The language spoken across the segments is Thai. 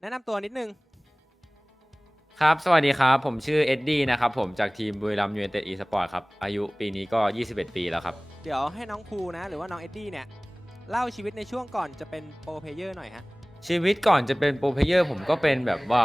แนะนำตัวนิดนึง ครับ สวัสดีครับ ผมชื่อเอ็ดดี้นะครับ ผมจากทีมบุรีรัมย์ยูไนเต็ดอีสปอร์ตครับ อายุปีนี้ก็ 21 ปีแล้วครับ เดี๋ยวให้น้องภูนะ หรือว่าน้องเอ็ดดี้เนี่ย เล่าชีวิตในช่วงก่อนจะเป็นโปรเพลเยอร์หน่อยฮะ ชีวิตก่อนจะเป็นโปรเพลเยอร์ผมก็เป็นแบบว่า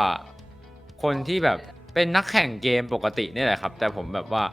คนที่แบบเป็นนักแข่งเกมปกตินี่แหละครับ แต่ผมแบบว่า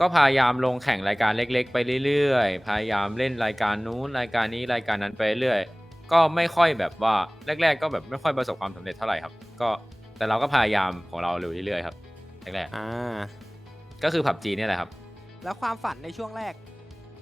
ก็พยายามลงแข่งรายการเล็ก ๆ ไปเรื่อยๆ พยายามเล่นรายการนู้นรายการนี้รายการนั้นไปเรื่อย ก็ไม่ค่อยแบบว่าแรก ๆ ก็แบบไม่ค่อยประสบความสำเร็จเท่าไหร่ครับ ก็แต่เราก็พยายามของเราเรื่อยๆครับแรกอ่า ๆก็คือผับจีนี่แหละครับ แล้วความฝันในช่วงแรก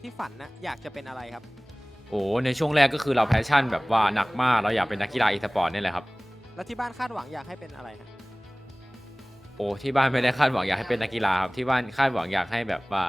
ที่ฝันนะอยากจะเป็นอะไรครับ โอ้ในช่วงแรกก็คือเราแพชชั่นแบบว่าหนักมากเราอยากเป็นนักกีฬาอีสปอร์ตนี่แหละครับ แล้วที่บ้านคาดหวังอยากให้เป็นอะไรฮะโอ้ที่บ้านไม่ได้คาดหวังอยากให้เป็นนักกีฬาครับที่บ้านคาดหวังอยากให้แบบว่า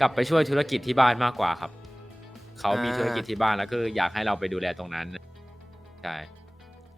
กลับไปช่วยธุรกิจที่บ้านมากกว่าครับ เขามีธุรกิจที่บ้านแล้วก็อยากให้เราไปดูแลตรงนั้นใช่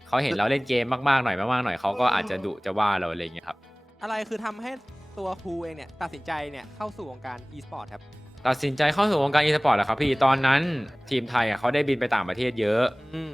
เขาเห็นเราเล่นเกมมากๆหน่อยมากๆหน่อยเขาก็อาจจะดุจะว่าเราอะไรอย่างเงี้ยครับ อะไรคือทำให้ตัวภูเองเนี่ยตัดสินใจเนี่ยเข้าสู่วงการ e-sport ครับ ตัดสินใจเข้าสู่วงการอีสปอร์ตแล้วครับพี่ตอนนั้นทีมไทยอะเขาได้บินไปต่างประเทศเยอะ อืม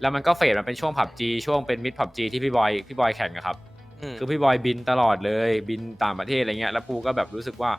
แล้วมันก็เฟดมาเป็นช่วงผับจีช่วงเป็นมิดผับจีที่พี่บอยพี่บอยแข่งอะครับอืมคือพี่บอยบินตลอดเลยบินต่างประเทศอะไรเงี้ยแล้วปูก็แบบรู้สึกว่า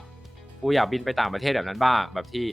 ปูอยากบินไปต่างประเทศแบบนั้นบ้าง แบบที่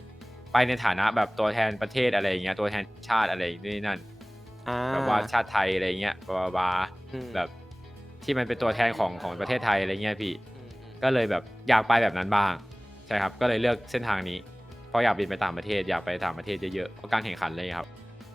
ไปในฐานะแบบตัวแทนประเทศอะไรอย่างเงี้ยตัวแทนชาติอะไรนี่นั่นอ่าแบบว่าชาติไทยอะไรเงี้ยบาบาอืมแบบที่มันเป็นตัวแทนของของประเทศไทยอะไรเงี้ยพี่อืมอืมก็เลยแบบอยากไปแบบนั้นบ้าง ใช่ครับ ก็เลยเลือกเส้นทางนี้ เพราะอยากบินไปต่างประเทศอยากไปต่างประเทศเยอะๆเพราะการแข่งขันเลยครับ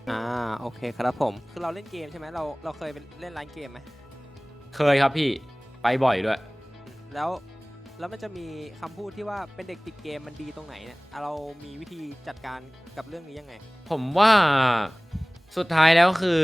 อ่าโอเคครับผม คือเราเล่นเกมใช่ไหมเราเราเคยเป็นเล่นร้านเกมไหมเคยครับพี่ไปบ่อยด้วยอืมแล้ว แล้วมันจะมีคำพูดที่ว่าเป็นเด็กติดเกมมันดีตรงไหนเนี่ยอะเรามีวิธีจัดการกับเรื่องนี้ยังไง ผมว่าสุดท้ายแล้วคือ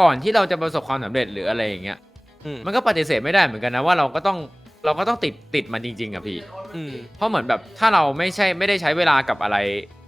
ก่อนที่เราจะประสบความสำเร็จหรืออะไรอย่างเงี้ยอืมมันก็ปฏิเสธไม่ได้เหมือนกันนะว่าเราก็ต้องเราก็ต้องติดติดมันจริงๆอะพี่ อืมเพราะเหมือนแบบถ้าเราไม่ใช่ไม่ได้ใช้เวลากับอะไร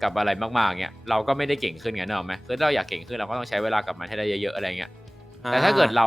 กับอะไรมากๆเงี้ยเราก็ไม่ได้เก่งขึ้นไงเนกอะไหมคือถ้าเราอยากเก่งขึ้นเราก็ต้องใช้เวลากับมันให้ได้เยอะๆอะไรเงี้ยแต่ถ้าเกิดเรา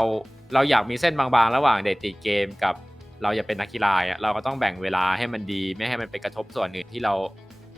เราอยากมีเส้นบางๆ ระหว่างเด็กติดเกมกับ เราอยากเป็นนักกีฬาเนี่ยเราก็ต้องแบ่งเวลาให้มันดี ไม่ให้มันไปกระทบส่วนอื่นที่เรา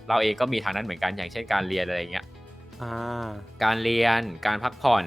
เราเองก็มีทางนั้นเหมือนกันอย่างเช่นการเรียนอะไรเงี้ยอ่าการเรียนการพักผ่อน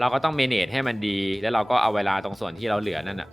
เราก็ต้องเมเนจให้มันดี แล้วเราก็เอาเวลาตรงส่วนที่เราเหลือนั่นอะ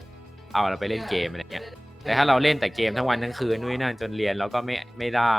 เอาเราไปเล่นเกมอะไรเงี้ยแต่ถ้าเราเล่นแต่เกมทั้งวันทั้งคืนนู่นนนั่นจนเรียนเราก็ไม่ไม่ได้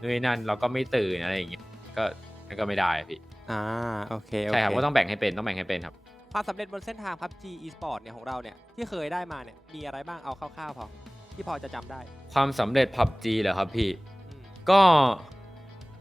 นู่นนนั่นเราก็ไม่ตื่นอะไรอย่างเงี้ยก็นั่นก็ไม่ได้อะพี่อ่าโอเคโอเคใช่ครับก็ต้องแบ่งให้เป็นต้องแบ่งให้เป็นครับ ความสำเร็จบนเส้นทาง PUBG e-sport เนี่ยของเราเนี่ยที่เคยได้มาเนี่ยมีอะไรบ้างเอาคร่าวๆพอที่พอจะจำได้ความสำเร็จ PUBG เหรอครับพี่ อืมก็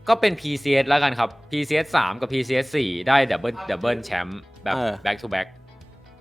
ก็เป็น PCS แล้วกันครับ PCS 3 กับ PCS 4 ได้ดับเบิลดับเบิลแชมป์แบบ back to back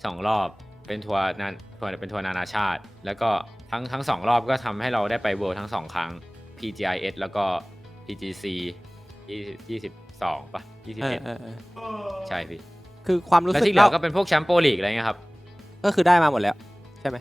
สองรอบเป็นทัวร์นั้นทัวร์เป็นทัวร์นานาชาติ แล้วก็ทั้งทั้งสองรอบก็ทำให้เราได้ไปเวิลด์ทั้งสองครั้ง PGIS แล้วก็ PGC 20 22ป่ะเออ21เออเออใช่พี่ คือความรู้แล้วสึกที่เหลือเราก็เป็นพวกแชมป์โปรลีกอะไรเงี้ยครับ ก็คือได้มาหมดแล้ว ใช่ไหม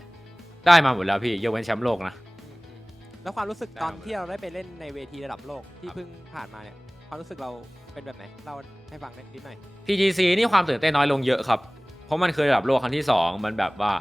ได้มาหมดแล้วพี่ยกเว้นแชมป์โลกนะอืมอืมแล้วความรู้สึกได้ตอนมาหมดที่เราได้ไปเล่นในเวทีระดับโลกที่ครับเพิ่งผ่านมาเนี่ย ความรู้สึกเราเป็นแบบไหนเราให้ฟังนิดหน่อย PGC นี่ความตื่นเต้นน้อยลงเยอะครับ เพราะมันเคยระดับโลกครั้งที่ 2 มันแบบว่า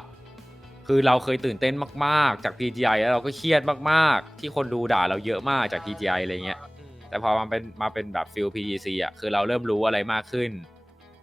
คือเราเคยตื่นเต้นมาก ๆ จาก PGI แล้วเราก็เครียดมาก ๆ ที่คนดูด่าเราเยอะมากจาก PGI อะไรเงี้ยอืมแต่พอมาเป็นมาเป็นแบบฟิล PGC อะคือเราเริ่มรู้อะไรมากขึ้น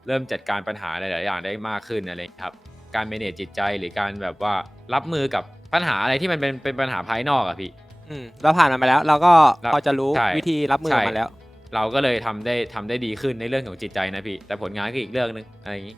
เริ่มจัดการปัญหาหลายๆอย่างได้มากขึ้นอะไรเงี้ยครับการเมเนจจิตใจหรือการแบบว่ารับมือกับปัญหาอะไรที่มันเป็นเป็นปัญหาภายนอกอะพี่ อืมเราผ่านมันมาแล้ว เราก็เราพอจะรู้ใช่ วิธีรับมือใช่กับมันแล้ว เราก็เลยทำได้ทำได้ดีขึ้นในเรื่องของจิตใจนะพี่ แต่ผลงานก็อีกเรื่องหนึงอะไรอย่างนี้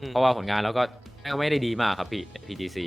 อืม เพราะว่าผลงานเราก็ก็ไม่ได้ดีมากครับพี่ใน PGC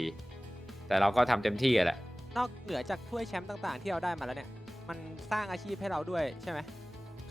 แต่เราก็ทำเต็มที่อะแหละ นอกเหนือจากถ้วยแชมป์ต่างๆ ที่เราได้มาแล้วเนี่ย มันสร้างอาชีพให้เราด้วยใช่ไหม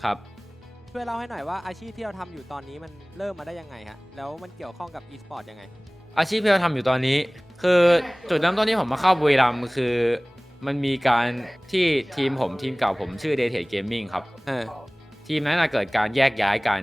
ครับ ช่วยเล่าให้หน่อยว่าอาชีพที่เราทำอยู่ตอนนี้มันเริ่มมาได้ยังไงฮะ แล้วมันเกี่ยวข้องกับ e-sport ยังไง อาชีพที่เราทำอยู่ตอนนี้ คือจุดเริ่มต้นที่ผมมาเข้าบุรีรัมย์คือ มันมีการที่ทีมผมทีมเก่าผมชื่อ d a t e Gaming ครับ เออทีมนั้นนะเกิดการแยกย้ายกัน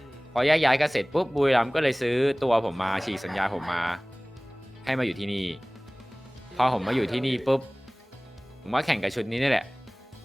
อืมพอแยกย้ายกันเสร็จปุ๊บบุรีรัมย์ก็เลยซื้อตัวผมมาฉีกสัญญาผมมา ให้มาอยู่ที่นี่ พอผมมาอยู่ที่นี่ปุ๊บผมว่าแข่งกับชุดนี้นี่แหละ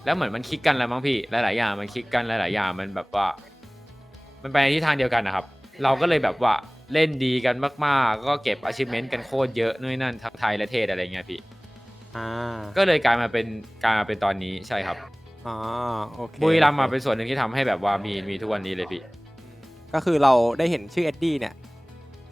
แล้วเหมือนมันคลิกกันแล้วมั้งพี่ หลายๆอย่างมันคลิกกันหลายๆอย่างมันแบบว่า มันไปในทิศทางเดียวกันนะครับ เราก็เลยแบบว่าเล่นดีกันมาก ๆ ก็เก็บ achievement กันโคตรเยอะนู่นนนั่นทั้งไทยและเทศอะไรเงี้ยพี่ อ่าก็เลยกลายมาเป็นกลายมาเป็นตอนนี้ใช่ครับ อ๋อโอเคบุรีรัมย์มาโอคเป็นส่วนหนึ่งที่ทำให้แบบว่ามีมีทุกวันนี้เลยพี่ ก็คือเราได้เห็นชื่อเอ็ดดี้เนี่ย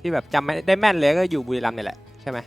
ที่แบบจำไม่ได้แม่นเลยก็อยู่บุรีรัมย์เนี่ยแหละใช่ไหม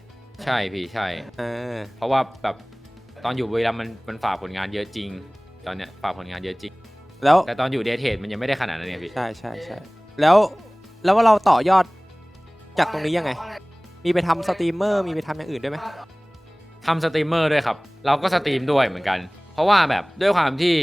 ใช่พี่ใช่ เออ เพราะว่าแบบ ตอนอยู่บุรีรัมย์มันมันฝากผลงานเยอะจริง ตอนเนี้ยฝากผลงานเยอะจริง แล้วแต่ตอนอยู่เดทเทดมันยังไม่ได้ขนาดนั้นเนี่ยพี่ ใช่ใช่ใช่แล้วแล้วว่าเราต่อยอดจากตรงนี้ยังไง มีไปทำสตรีมเมอร์มีไปทำอย่างอื่นด้วยไหมทำสตรีมเมอร์ด้วยครับ เราก็สตรีมด้วยเหมือนกัน เพราะว่าแบบด้วยความที่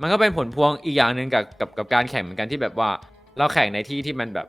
มันก็เป็นผลพวงอีกอย่างหนึ่งกับกับกับการแข่งเหมือนกันที่แบบว่าเราแข่งในที่ที่มันแบบ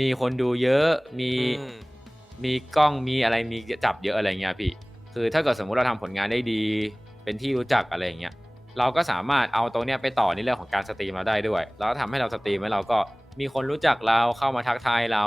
มีคนดูเยอะมีอืม มีกล้องมีอะไรมีจับเยอะอะไรเงี้ยพี่ คือถ้าเกิดสมมุติเราทำผลงานได้ดี เป็นที่รู้จักอะไรอย่างเงี้ยเราก็สามารถเอาตรงเนี้ยไปต่อในเรื่องของการสตรีมเราได้ด้วย แล้วทำให้เราสตรีมแล้วเราก็มีคนรู้จักเราเข้ามาทักทายเรา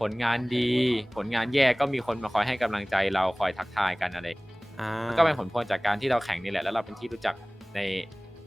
ผลงานดี ผลงานแย่ก็มีคนมาคอยให้กำลังใจเราคอยทักทายกันอะไรอ่ามันก็เป็นผลพวงจากการที่เราแข่งนี่แหละ แล้วเราเป็นที่รู้จักใน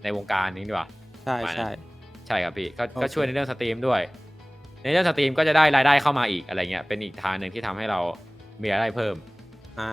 ในวงการนี้ดีกว่าใช่ประมาณนั้นใช่ใช่ครับพี่ก็โอเคก็ช่วยในเรื่องสตรีมด้วย ในเรื่องสตรีมก็จะได้รายได้เข้ามาอีกอะไรเงี้ยเป็นอีกทางหนึ่งที่ทำให้เรามีรายได้เพิ่ม อ่า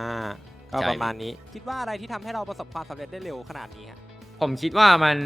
ก็ใช่ประมาณนี้คิดว่าอะไรที่ทำให้เราประสบความสำเร็จได้เร็วขนาดนี้ฮะผมคิดว่ามัน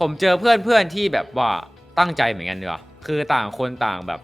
ผมเจอเพื่อนเพื่อนที่แบบว่าตั้งใจเหมือนกันเนอะคือต่างคนต่างแบบ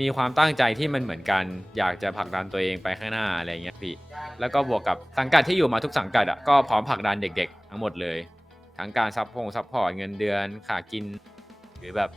มีความตั้งใจที่มันเหมือนกัน อยากจะผลักดันตัวเองไปข้างหน้าอะไรเงี้ยพี่ แล้วก็บวกกับสังกัดที่อยู่มาทุกสังกัดอะก็พร้อมผลักดันเด็กๆ ทั้งหมดเลย ทั้งการซัพพงซัพพอร์ตเงินเดือนค่ากิน หรือแบบ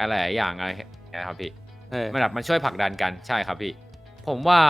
อะไรหลายอย่างอะไรนะครับพี่เออมันแบบมันช่วยผลักดันกันใช่ครับพี่ ผมว่า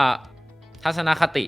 ทัศนคติ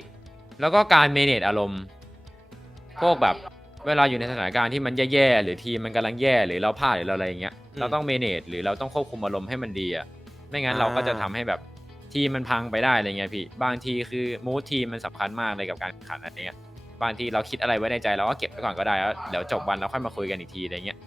แล้วก็การเมเนจอารมณ์พวกแบบเวลาอยู่ในสถานการณ์ที่มันแย่ๆหรือทีมมันกำลังแย่หรือเราพลาดหรือเราอะไรอย่างเงี้ยเราต้องเมเนจหรือเราต้องควบคุมอารมณ์ให้มันดีอะไม่งั้นเราก็จะทำให้แบบทีมมันพังไปได้อะไรเงี้ยพี่ บางทีคือมูททีมมันสำคัญมากเลยกับการแข่งขันอะไรเงี้ยบางทีเราคิดอะไรไว้ในใจเราก็เก็บไว้ก่อนก็ได้แล้วเดี๋ยวจบวันเราค่อยมาคุยกันอีกทีอะไรเงี้ย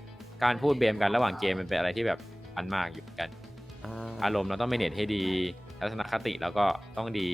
การพูดเบมกันระหว่างเกมมันเป็นอะไรที่แบบอันมากอยู่เหมือนกันอ่าอารมณ์เราต้องเมเนจให้ดี ทัศนคติเราก็ต้องดี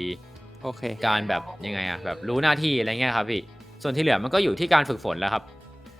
โอเค การแบบยังไงอะแบบรู้หน้าที่อะไรเงี้ยครับพี่ส่วนที่เหลือมันก็อยู่ที่การฝึกฝนแล้วครับ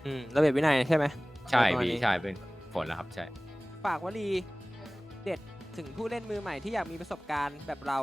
อืมระเบียบวินัยใช่ไหมใช่ประมาณพี่นี้ใช่เป็นฝนแล้วครับใช่ฝากวลีเด็ดถึงผู้เล่นมือใหม่ที่อยากมีประสบการณ์แบบเรา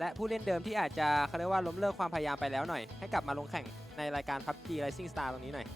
และผู้เล่นเดิมที่อาจจะเขาเรียกว่าล้มเลิกความพยายามไปแล้วหน่อย ให้กลับมาลงแข่งในรายการ PUBG Rising Star ตรงนี้หน่อย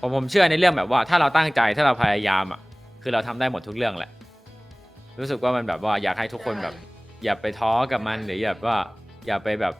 ผมผมเชื่อในเรื่องแบบว่าถ้าเราตั้งใจถ้าเราพยายามอะคือเราทำได้หมดทุกเรื่องแหละ รู้สึกว่ามันแบบว่าอยากให้ทุกคนแบบ อย่าไปท้อกับมันหรืออย่าว่า อย่าไปแบบ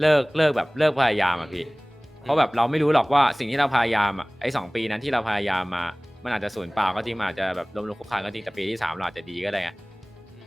เลิกเลิกแบบเลิกพยายามอะพี่เพราะแบบเราไม่รู้หรอกว่าสิ่งที่เราพยายามอะไอ้สองปีนั้นที่เราพยายามมา มันอาจจะสูญเปล่าก็จริงมันอาจจะแบบล้มลุกคลุกคลานก็จริงแต่ปีที่สามเราอาจจะดีก็ได้ไง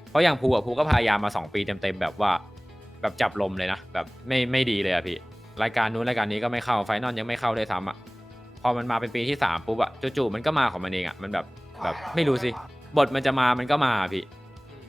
เพราะอย่างภูอะภูก็พยายามมาสองปีเต็มๆแบบว่า แบบจับลมเลยนะแบบไม่ไม่ดีเลยอะพี่รายการนู้นรายการนี้ก็ไม่เข้าไฟนอลยังไม่เข้าด้วยซ้ำอะพอมันมาเป็นปีที่สามปุ๊บอะจู่ๆมันก็มาของมันเองอะมันแบบแบบไม่รู้สิ บทมันจะมามันก็มาอะพี่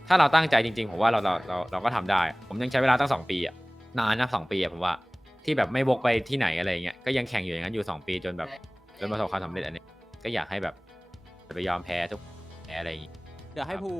ถ้าเราตั้งใจจริง ๆ ผมว่าเราเราเราเราก็ทำได้ ผมยังใช้เวลาตั้งสองปีอะนานนะสองปีอะผมว่า ที่แบบไม่วกไปที่ไหนอะไรอย่างเงี้ยก็ยังแข่งอยู่อย่างนั้นอยู่สองปีจนแบบจนประสบความสำเร็จอันนี้ก็อยากให้แบบจะไปยอมแพ้ทุกแพ้อะไรอย่างงี้ เดี๋ยวให้ภู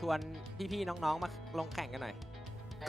ชวนพี่ๆน้องๆมาลงแข่งกันหน่อย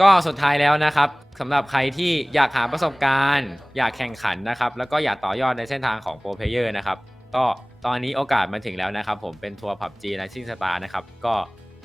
ก็สุดท้ายแล้วนะครับสำหรับใครที่อยากหาประสบการณ์ อยากแข่งขันนะครับ แล้วก็อยากต่อยอดในเส้นทางของโปรเพเยอร์นะครับ ก็ ตอนนี้โอกาสมาถึงแล้วนะครับผมเป็นทัวร์ผับจีไ i ซิ่งสตาร์นะครับ ก็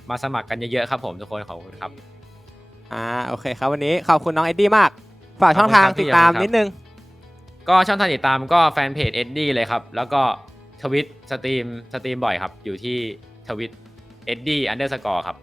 มาสมัครกันเยอะๆครับผมทุกคนขอบคุณครับ อ่าโอเคครับวันนี้ขอบคุณน้องเอ็ดดี้มาก ฝากช่องทางขอบคุณครับติดตามพี่นิดนึง ก็ช่องทางติดตามก็แฟนเพจเอ็ดดี้เลยครับ แล้วก็ทวิตสตรีมสตรีมบ่อยครับ อยู่ที่ทวิตเอ็ดดี้อันเดอร์สกอร์ครับ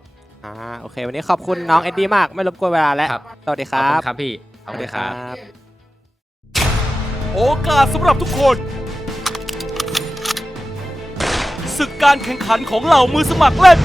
อ่าโอเค วันนี้ขอบคุณน้องเอ็ดดี้มาก ไม่รบกวนเวลาแล้วครับ สวัสดีคขอบรัคุบณครับพี่ขอบคุณครับบโอกาสสำหรับทุกคน การแข่งขันของเหล่ามือสมัครเล่น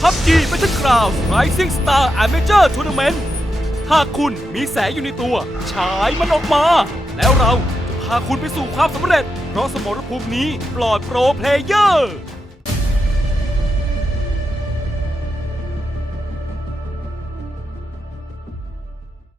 PUBG Battlegrounds Rising Star Amateur Tournament หากคุณมีแสงอยู่ในตัว ฉายมันออกมา แล้วเราจะพาคุณไปสู่ความสำเร็จ เพราะสมรภูมินี้ปลอดโปรเพลเยอร์